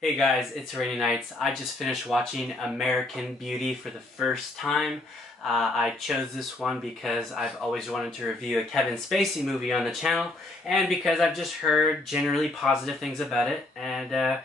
Hey guys, it's Rainy Nights. I just finished watching American Beauty for the first time. Uh, I chose this one because I've always wanted to review a Kevin Spacey movie on the channel, and because I've just heard generally positive things about it, and uh,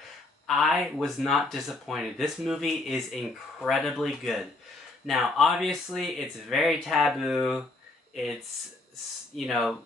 I was not disappointed. This movie is incredibly good. Now, obviously, it's very taboo. It's, you know,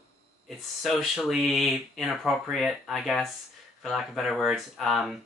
it's socially inappropriate, I guess, for lack of better words. Um,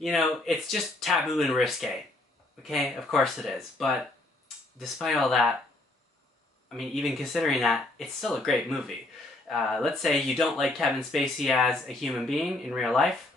you know, it's just taboo and risque. Okay, of course it is. But despite all that, I mean, even considering that, it's still a great movie. Uh, let's say you don't like Kevin Spacey as a human being in real life.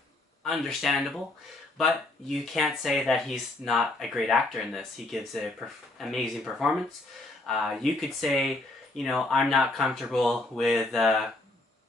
Understandable. But you can't say that he's not a great actor in this. He gives an perf amazing performance. Uh, you could say, you know, I'm not comfortable with, uh,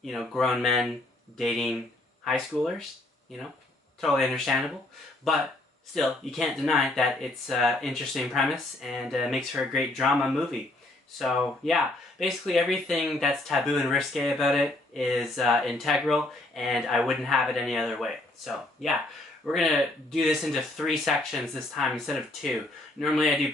you know, grown men dating high schoolers, you know totally understandable. But still, you can't deny that it's an uh, interesting premise and uh, makes for a great drama movie. So yeah, basically everything that's taboo and risque about it is uh, integral, and I wouldn't have it any other way. So yeah, we're gonna do this into three sections this time instead of two. Normally I do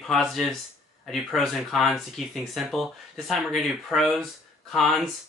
positives, I do pros and cons to keep things simple. This time we're gonna do pros, cons,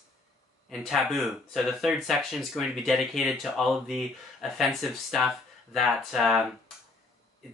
and taboo. So the third section is going to be dedicated to all of the offensive stuff that um,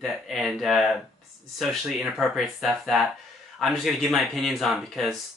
that and uh, socially inappropriate stuff that I'm just going to give my opinions on because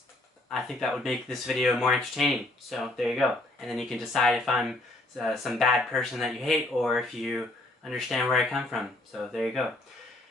I think that would make this video more entertaining. So there you go. And then you can decide if I'm uh, some bad person that you hate or if you understand where I come from. So there you go.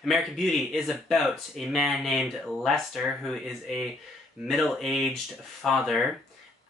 American Beauty is about a man named Lester who is a middle-aged father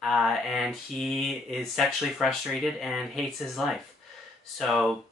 uh, and he is sexually frustrated and hates his life. So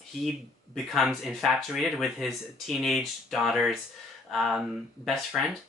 he becomes infatuated with his teenage daughter's um, best friend,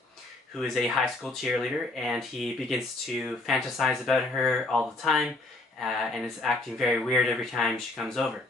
who is a high school cheerleader, and he begins to fantasize about her all the time uh, and is acting very weird every time she comes over.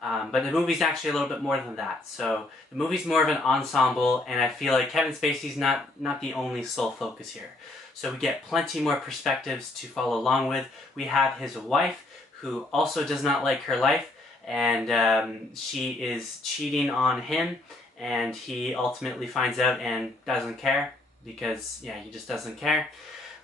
Um, but the movie's actually a little bit more than that. So the movie's more of an ensemble, and I feel like Kevin Spacey's not, not the only sole focus here. So we get plenty more perspectives to follow along with. We have his wife, who also does not like her life, and um, she is cheating on him, and he ultimately finds out and doesn't care, because, yeah, he just doesn't care.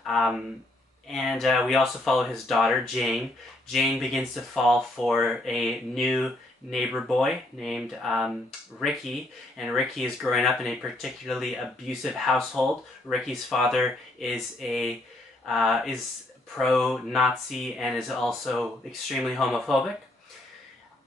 Um, and uh, we also follow his daughter, Jane. Jane begins to fall for a new neighbor boy named um, Ricky, and Ricky is growing up in a particularly abusive household. Ricky's father is a uh, is pro-Nazi and is also extremely homophobic.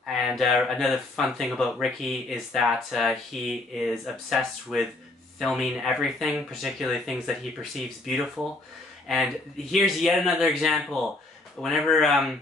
And uh, another fun thing about Ricky is that uh, he is obsessed with filming everything, particularly things that he perceives beautiful. And here's yet another example. Whenever um,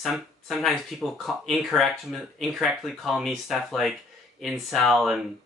some sometimes people call, incorrect, incorrectly call me stuff like incel and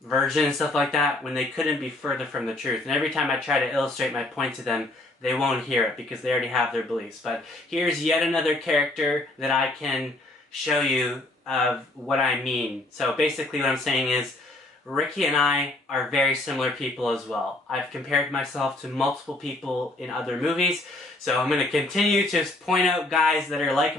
virgin and stuff like that when they couldn't be further from the truth. And every time I try to illustrate my point to them, they won't hear it because they already have their beliefs. But here's yet another character that I can show you of what I mean. So basically what I'm saying is Ricky and I are very similar people as well. I've compared myself to multiple people in other movies, so I'm going to continue to point out guys that are like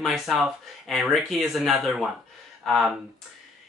myself, and Ricky is another one. Um,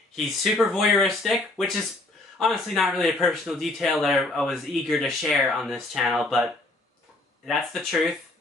he's super voyeuristic, which is honestly not really a personal detail that I, I was eager to share on this channel, but that's the truth.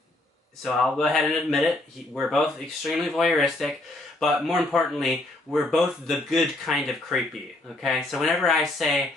So I'll go ahead and admit it. He, we're both extremely voyeuristic. But more importantly, we're both the good kind of creepy, okay? So whenever I say,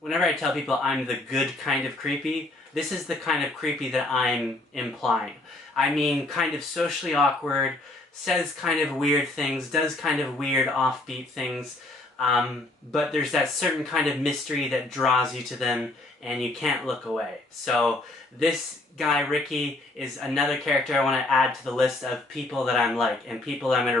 whenever I tell people I'm the good kind of creepy, this is the kind of creepy that I'm implying. I mean kind of socially awkward, says kind of weird things, does kind of weird offbeat things, um, but there's that certain kind of mystery that draws you to them and you can't look away. So this guy, Ricky, is another character I want to add to the list of people that I'm like and people I'm in to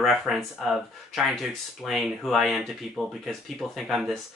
reference of trying to explain who I am to people because people think I'm this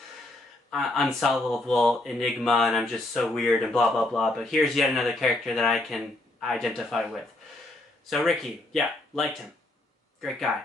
uh, unsolvable enigma and I'm just so weird and blah blah blah. But here's yet another character that I can identify with. So Ricky, yeah, liked him. Great guy.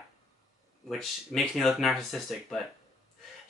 Which makes me look narcissistic, but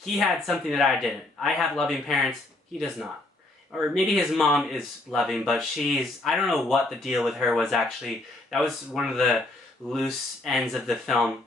he had something that I didn't. I have loving parents, he does not. Or maybe his mom is loving, but she's, I don't know what the deal with her was actually. That was one of the loose ends of the film.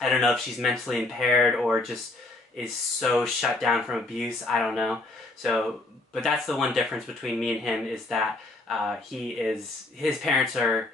I don't know if she's mentally impaired or just is so shut down from abuse. I don't know. So, but that's the one difference between me and him is that uh, he is his parents are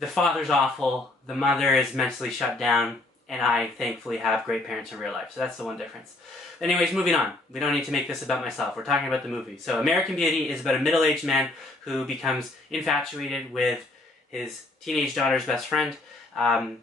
the father's awful, the mother is mentally shut down, and I thankfully have great parents in real life. So that's the one difference. Anyways, moving on. We don't need to make this about myself. We're talking about the movie. So American Beauty is about a middle-aged man who becomes infatuated with his teenage daughter's best friend. Um,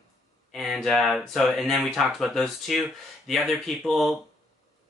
and uh, so, and then we talked about those two. The other people,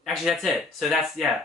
actually, that's it. So that's yeah.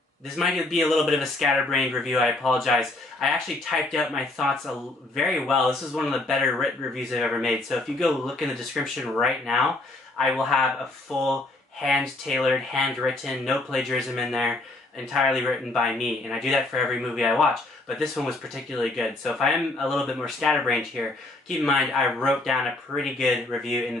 This might be a little bit of a scatterbrained review. I apologize. I actually typed out my thoughts very well. This is one of the better written reviews I've ever made. So if you go look in the description right now, I will have a full hand-tailored, handwritten, no plagiarism in there, entirely written by me. And I do that for every movie I watch. But this one was particularly good. So if I am a little bit more scatterbrained here, keep in mind I wrote down a pretty good review in the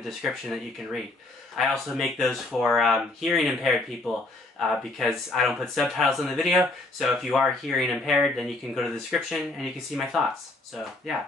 description that you can read. I also make those for um, hearing impaired people uh, because I don't put subtitles in the video. So if you are hearing impaired, then you can go to the description and you can see my thoughts. So yeah.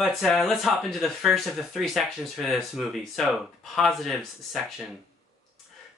But uh, let's hop into the first of the three sections for this movie. So, the positives section.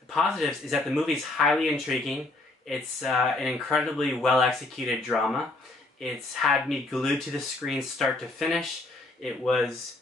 The positives is that the movie is highly intriguing. It's uh, an incredibly well executed drama. It's had me glued to the screen start to finish. It was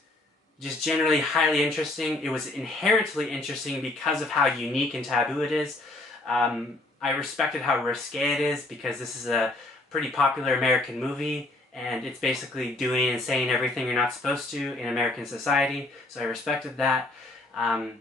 just generally highly interesting. It was inherently interesting because of how unique and taboo it is. Um, I respected how risque it is because this is a pretty popular American movie and it's basically doing and saying everything you're not supposed to in American society. So I respected that. Um,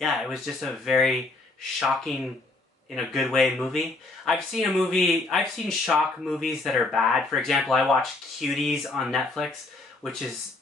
yeah, it was just a very shocking, in a good way, movie. I've seen a movie, I've seen shock movies that are bad. For example, I watched Cuties on Netflix, which is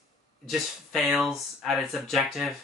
just fails at its objective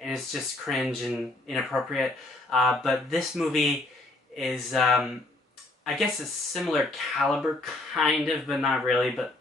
and it's just cringe and inappropriate. Uh, but this movie is, um, I guess, a similar caliber, kind of, but not really. But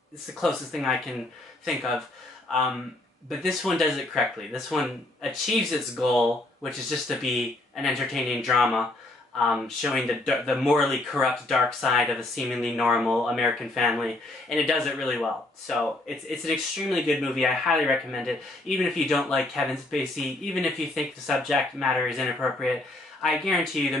it's the closest thing I can think of. Um, but this one does it correctly. This one achieves its goal, which is just to be an entertaining drama um, showing the, the morally corrupt dark side of a seemingly normal American family, and it does it really well. So it's, it's an extremely good movie. I highly recommend it. Even if you don't like Kevin Spacey, even if you think the subject matter is inappropriate, I guarantee you the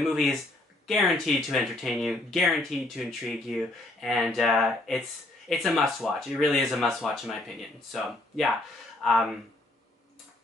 movie is guaranteed to entertain you, guaranteed to intrigue you, and uh, it's it's a must watch. It really is a must watch in my opinion. So yeah. Um,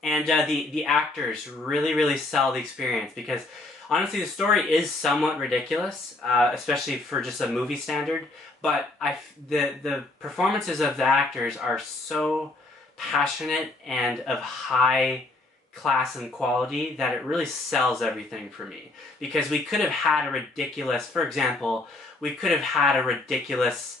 and uh, the the actors really really sell the experience because honestly, the story is somewhat ridiculous, uh, especially for just a movie standard. But I, the the performances of the actors are so passionate and of high class and quality that it really sells everything for me. Because we could have had a ridiculous, for example, we could have had a ridiculous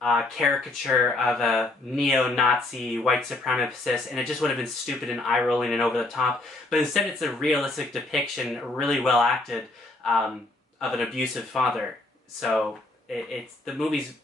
uh, caricature of a neo-Nazi white supremacist, and it just would have been stupid and eye-rolling and over the top. But instead, it's a realistic depiction, really well acted, um, of an abusive father. So it, it's the movie's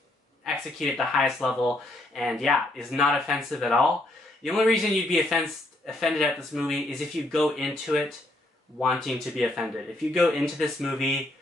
executed at the highest level, and yeah, is not offensive at all. The only reason you'd be offense, offended at this movie is if you go into it wanting to be offended. If you go into this movie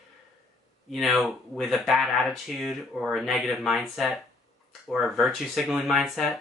you know, with a bad attitude or a negative mindset or a virtue signaling mindset,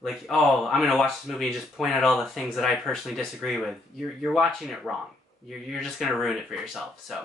like, oh, I'm going to watch this movie and just point out all the things that I personally disagree with, you're, you're watching it wrong. You're, you're just going to ruin it for yourself. So,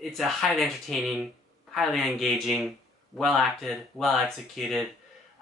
it's a highly entertaining, highly engaging, well acted, well executed,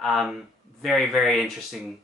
um, very, very interesting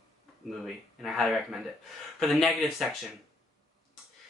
movie, and I highly recommend it. For the negative section,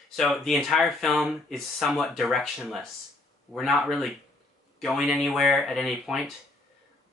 so the entire film is somewhat directionless we're not really going anywhere at any point.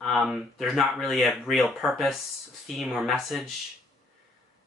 Um, there's not really a real purpose, theme, or message.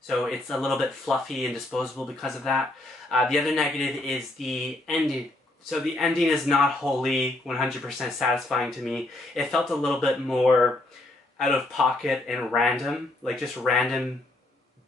So it's a little bit fluffy and disposable because of that. Uh, the other negative is the ending. So the ending is not wholly 100% satisfying to me. It felt a little bit more out of pocket and random, like just random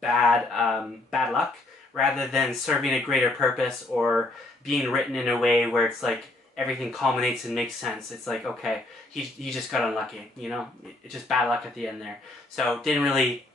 bad um, bad luck, rather than serving a greater purpose or being written in a way where it's like everything culminates and makes sense. It's like, okay, he, he just got unlucky, you know? It's just bad luck at the end there. So, didn't really,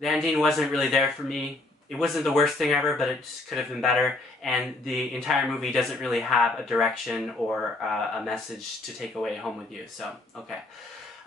the ending wasn't really there for me. It wasn't the worst thing ever, but it just could have been better. And the entire movie doesn't really have a direction or uh, a message to take away home with you. So, okay.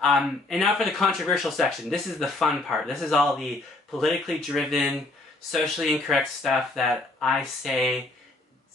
Um, and now for the controversial section. This is the fun part. This is all the politically driven, socially incorrect stuff that I say,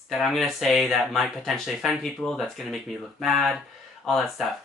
that I'm going to say that might potentially offend people, that's going to make me look mad, all that stuff.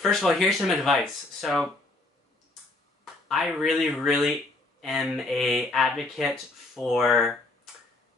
First of all, here's some advice. So, I really, really am a advocate for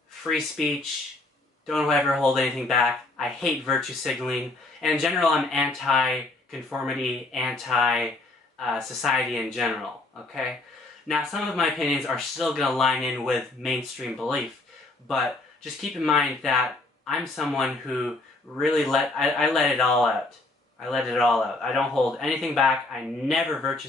free speech. Don't ever hold anything back. I hate virtue signaling. And in general, I'm anti-conformity, anti-society in general, okay? Now, some of my opinions are still going to line in with mainstream belief, but just keep in mind that I'm someone who really let, I, I let it all out. I let it all out. I don't hold anything back. I never virtue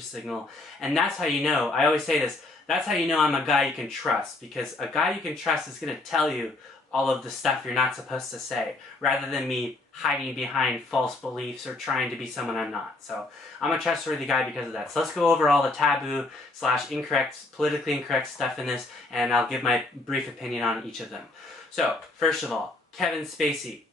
signal. And that's how you know, I always say this, that's how you know I'm a guy you can trust, because a guy you can trust is going to tell you all of the stuff you're not supposed to say, rather than me hiding behind false beliefs or trying to be someone I'm not. So I'm a trustworthy guy because of that. So let's go over all the taboo slash incorrect, politically incorrect stuff in this, and I'll give my brief opinion on each of them. So, first of all, Kevin Spacey.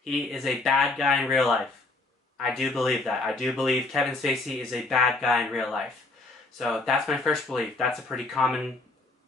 He is a bad guy in real life. I do believe that. I do believe Kevin Spacey is a bad guy in real life. So that's my first belief. That's a pretty common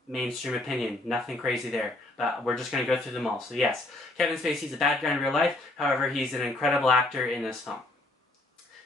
mainstream opinion. Nothing crazy there. But we're just going to go through them all. So yes, Kevin Spacey's a bad guy in real life. However, he's an incredible actor in this film.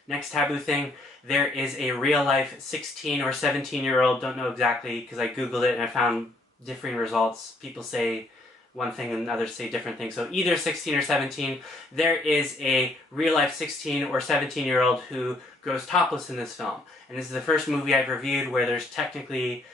Next taboo thing, there is a real life 16 or 17 year old, don't know exactly because I googled it and I found differing results. People say one thing and others say different things. So either 16 or 17, there is a real life 16 or 17 year old who goes topless in this film. And this is the first movie I've reviewed where there's technically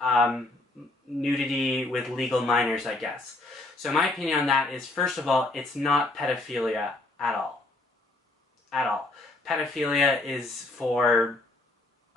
um, nudity with legal minors, I guess. So my opinion on that is, first of all, it's not pedophilia at all. At all. Pedophilia is for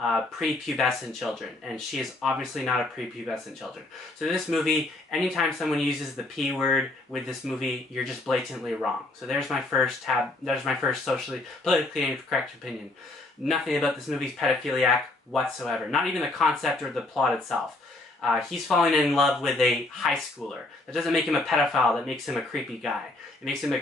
uh, prepubescent children, and she is obviously not a prepubescent children. So this movie, anytime someone uses the P word with this movie, you're just blatantly wrong. So there's my first tab, there's my first socially, politically incorrect opinion. Nothing about this movie's pedophiliac whatsoever. Not even the concept or the plot itself. Uh, he's falling in love with a high schooler. That doesn't make him a pedophile, that makes him a creepy guy. It makes him a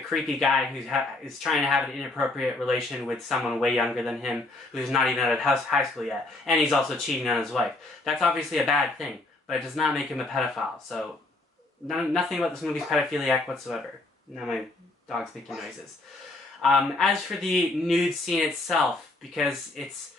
creepy guy who is trying to have an inappropriate relation with someone way younger than him, who's not even at high school yet. And he's also cheating on his wife. That's obviously a bad thing, but it does not make him a pedophile. So, nothing about this movie's pedophiliac whatsoever. Now my dog's making noises. Um, as for the nude scene itself, because it's,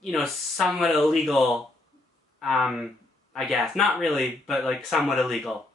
you know, somewhat illegal, um, I guess. Not really, but like somewhat illegal.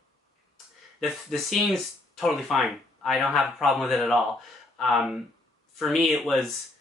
The, the scene's totally fine. I don't have a problem with it at all. Um, for me, it was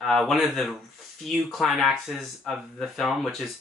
uh, one of the few climaxes of the film, which is,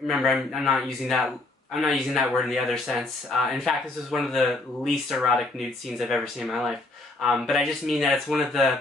remember, I'm, I'm not using that I'm not using that word in the other sense. Uh, in fact, this is one of the least erotic nude scenes I've ever seen in my life. Um, but I just mean that it's one of the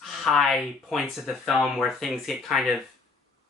high points of the film where things get kind of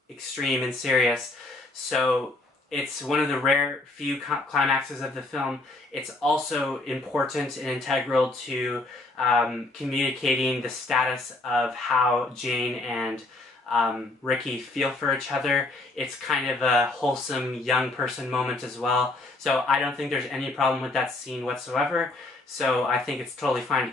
extreme and serious. So it's one of the rare few climaxes of the film. It's also important and integral to um, communicating the status of how Jane and um, Ricky feel for each other. It's kind of a wholesome young person moment as well. So I don't think there's any problem with that scene whatsoever. So I think it's totally fine to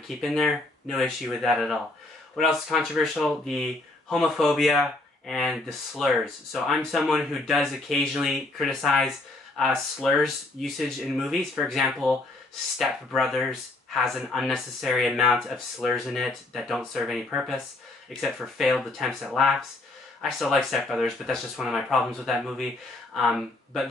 keep in there. No issue with that at all. What else is controversial? The homophobia and the slurs. So I'm someone who does occasionally criticize uh, slurs usage in movies. For example, Step Brothers has an unnecessary amount of slurs in it that don't serve any purpose, except for failed attempts at laughs. I still like Step Brothers, but that's just one of my problems with that movie. Um, but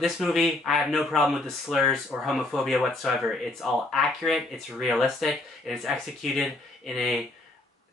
this movie, I have no problem with the slurs or homophobia whatsoever. It's all accurate, it's realistic, and it's executed in a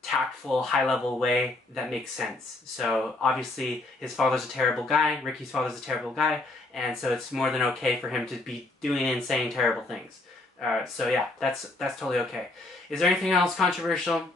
tactful, high level way that makes sense. So obviously, his father's a terrible guy. Ricky's father's a terrible guy, and so it's more than okay for him to be doing and saying terrible things. Uh, so yeah, that's that's totally okay. Is there anything else controversial?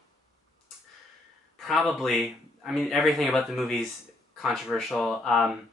Probably. I mean, everything about the movie's controversial. Um,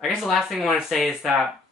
I guess the last thing I want to say is that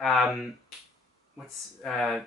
um, what's uh,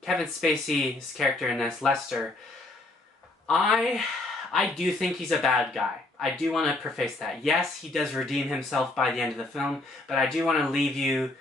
Kevin Spacey's character in this, Lester I I do think he's a bad guy. I do want to preface that. Yes, he does redeem himself by the end of the film, but I do want to leave you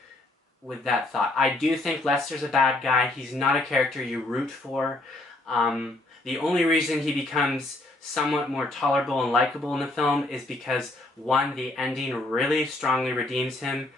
with that thought. I do think Lester's a bad guy. He's not a character you root for. Um, the only reason he becomes somewhat more tolerable and likable in the film is because one, the ending really strongly redeems him.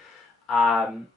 um,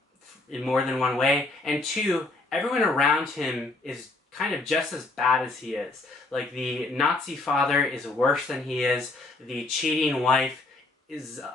in more than one way. And two, everyone around him is kind of just as bad as he is. Like the Nazi father is worse than he is. The cheating wife is uh,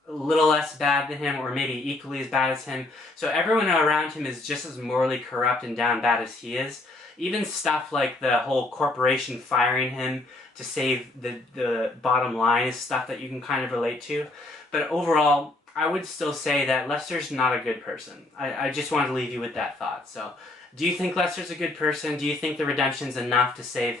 a little less bad than him, or maybe equally as bad as him. So everyone around him is just as morally corrupt and down bad as he is. Even stuff like the whole corporation firing him to save the, the bottom line is stuff that you can kind of relate to. But overall, I would still say that Lester's not a good person. I, I just wanted to leave you with that thought. So, do you think Lester's a good person? Do you think the redemption's enough to save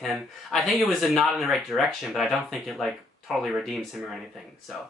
him? I think it was a nod in the right direction, but I don't think it like totally redeems him or anything. So,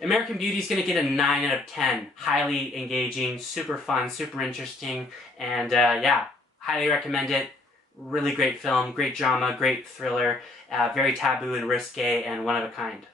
American Beauty is going to get a 9 out of 10. Highly engaging, super fun, super interesting, and uh, yeah, highly recommend it. Really great film, great drama, great thriller, uh, very taboo and risque, and one of a kind.